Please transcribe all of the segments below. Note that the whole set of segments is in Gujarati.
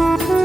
Mm-hmm.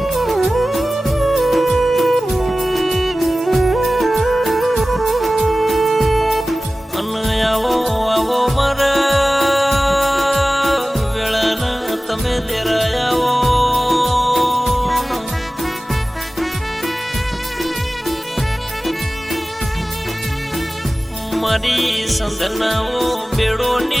મારી સંધનાઓ બેડોની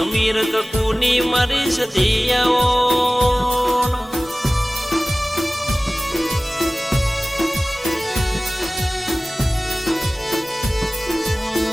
અમીર કકુની મારી સદિયાઓ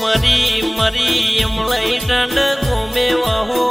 મરી મરી એમળાઈ દંડ ઘૂમે વાહો.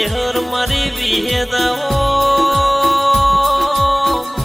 ઓછે હર મારી વિહેદાઓ,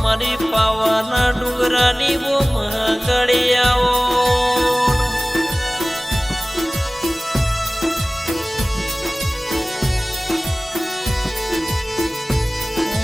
મારી પાવાના ડુંગરાની વો મહાગળિયાઓ.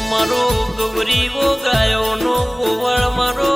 મારો ગૌરીવો ગાયોનો ગોવાળ મારો,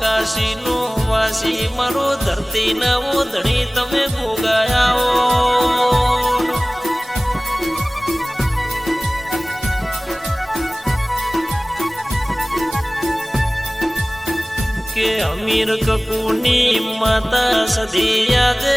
કાશીનો વાસી મારો, ધરતીના ઓધણી તમે ગોગાયાઓ કે અમીર કકુની માતા સદિયા દે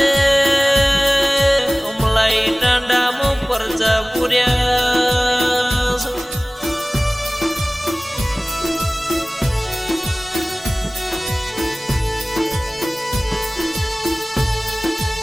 અમલાઈ દાંડામાં પરજા પૂર્યા.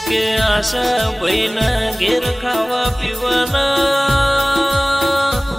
કે આશા ભાઈના ઘેર ખાવા પીવાના.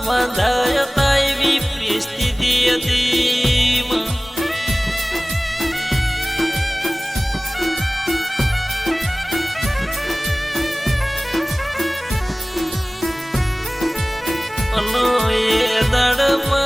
વાંધાયા તા એવી પરિસ્થિતિ હતી.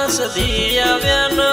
સધી આવ્યા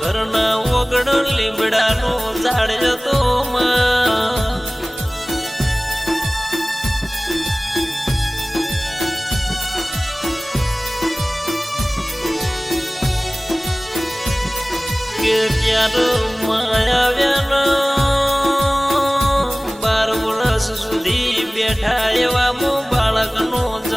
ઘરના ઓગણ લીમડાનો ઝાડ જતો કે આવ્યા માયાવ્યાનો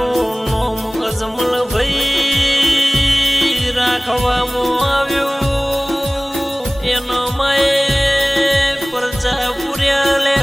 બાળકનું નોમ અજમલ ભાઈ રાખવામાં આવ્યું. એનો માએ પરચા પૂર્યા લે.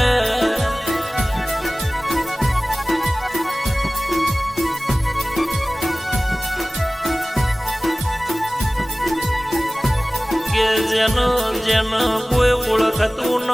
કે જેનો જેનો કોઈ ઓળખતું ન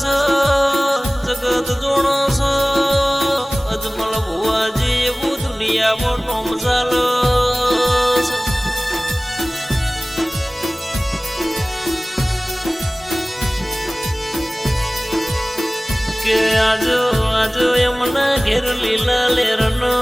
છે જગત જોણો છે. અજમલ ભુવાજી એવું દુનિયામાં નોમ ચાલો કે આજો આજો એમના ઘેર લીલા લેરનો.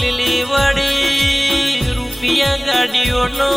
લીલી વાડી રૂપિયા ગાડીઓનો.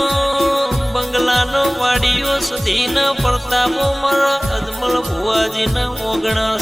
બંગલાનો વાડીઓ સુધીના પ્રતાપો મારા અજમલ ભુવાજીના ઓગણા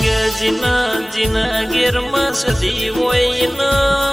કે જીના જીના ગેરમાં સદી હોય ન.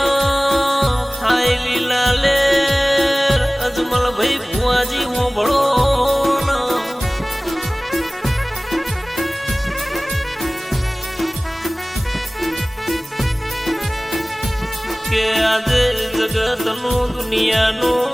નું દુનિયાનું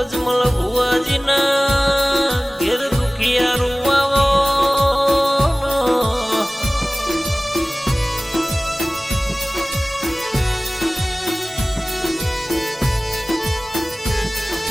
અજમલ ભુવાજીના ઘેર દુખિયારું આવો.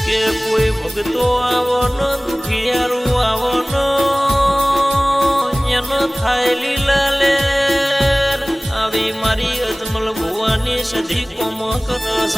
કે કોઈ ભગતો આવો ન, દુખિયારું આવો ન થાયલી ભુવાની સધી કોમ કરસ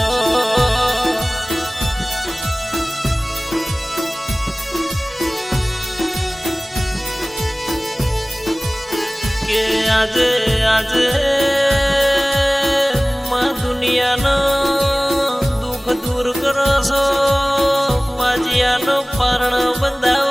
કે આજે આજે માં દુનિયાનો દુઃખ દૂર કરો છો માજિયાનો પારણ બંધાવો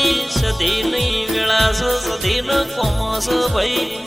આવી સધી નહીં વેળા છો સધી ન કોમો છો ભાઈ.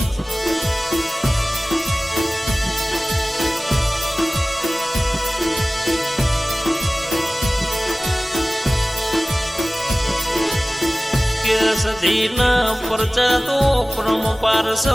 કે સધીના પરચા તો પ્રમ પારસ.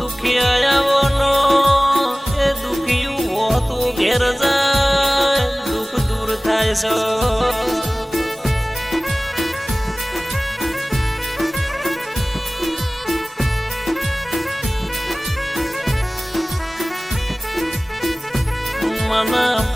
દુખિયા આવવાનો એ દુખિયું હોતું ઘેર જાય, દુઃખ દૂર થાય છે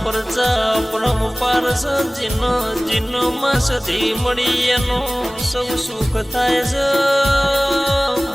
પરચા પરમ પારસ જીન જીન માસથી મળી એનો સૌ સુખ થાય છે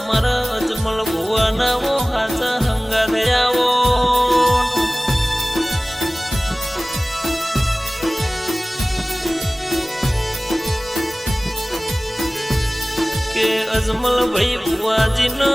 મારા અજમલ ભુવાના વો હાથ હંગા થયા કે અજમલ ભાઈ ભુવાજીનો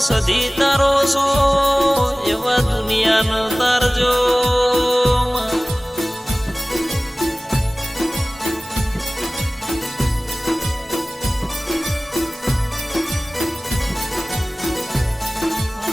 સધી તારો છો, એવા દુનિયાનો તારજો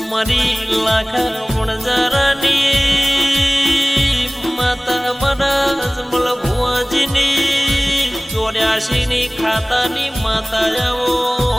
મારી લાખા વણજારાની માતા મારા અજમલ ભુવાજીની ચોર્યાસીની ખાતાની માતા આવો.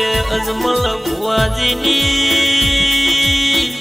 કે અજમલ ભુવાજીની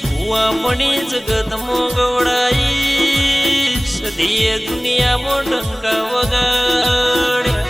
ભુવા મણી જગતમાં ગવડાઈ સદીએ દુનિયામાં ડંકા વગાડ્યા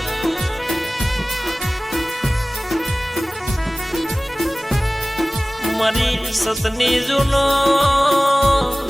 મારી સતની જૂનો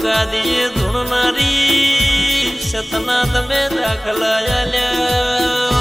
ગાદીએ ધૂણનારી સતના તમે દાખલા આલ્યા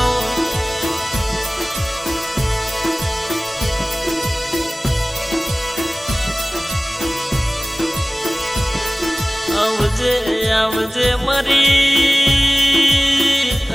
આવજે આવજે મરી.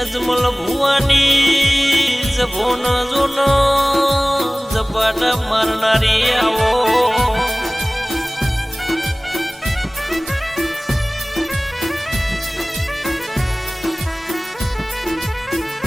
અજમલ ભુવાની જભોન જોનો ઝપાટા મારનારી આવો.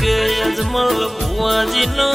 કે અજમલ ભુવાજીનો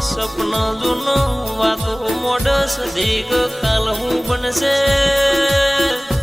સપના જૂનો વાતો મોડસ દીક કાલ હું બનશે,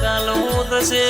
કાલ હું થશે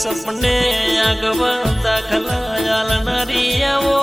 સપને આગવા દાખલા આલનારી આવો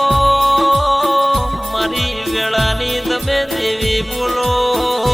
મારી વેળાની તમે દેવી બોલો.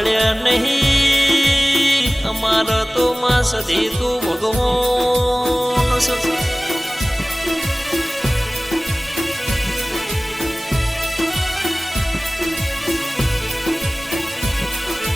ભગવાન નહીં. અમારા તો માસ તું ભગવાન સતી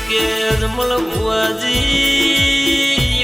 કે અજમલ ભુવાજી,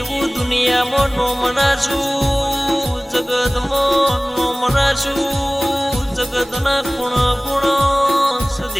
એવું દુનિયામાં નોમના છું જગતમાં નોમના છું જગતના ગુણ ગુણ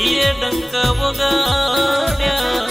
ધરતીએ ડંક વગાડ્યા.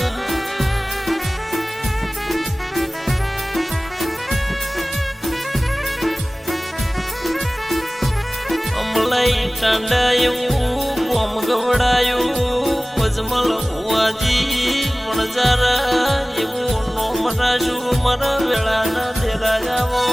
અમલાઈ ટાંડાયું, કોમ ગવડાયું, પજમલ હોવાજી વણજારા એવું નોમ રાજુ, મારા વેળાના દેરા જાવો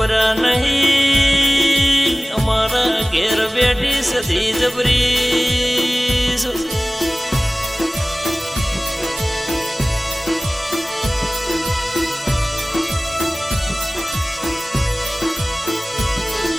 જબરા નહીં. અમારા ઘેર બેઠી સધી જબરી.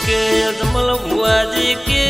કે કે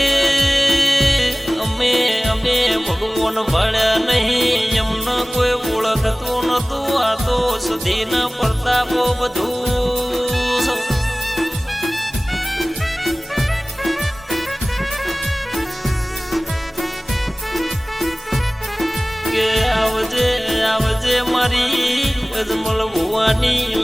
અમે અમે ભગવાન ભણ્યા નહીં. એમને કોઈ ઓળખતું નતું આ તો સુધીના પ્રતાપો બધું.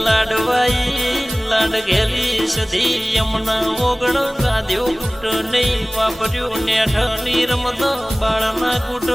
લાડવાઈ, લાડ સધી યમના ઓગણ ગાદ્યો કુટ નહીં વાપર્યો નેઠની રમત બાળના કુટ,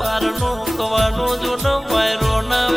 બારનો કવાનો જોડ વાયરો ના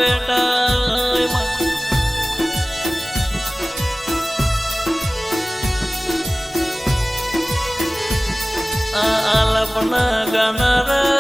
આલપના ગાનારા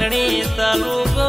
લાખણી તાલુકો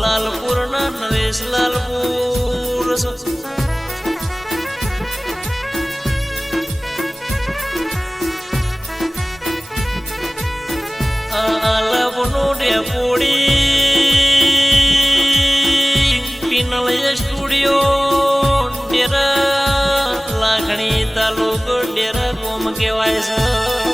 લાલપુર ના નરેશ લાલપુર.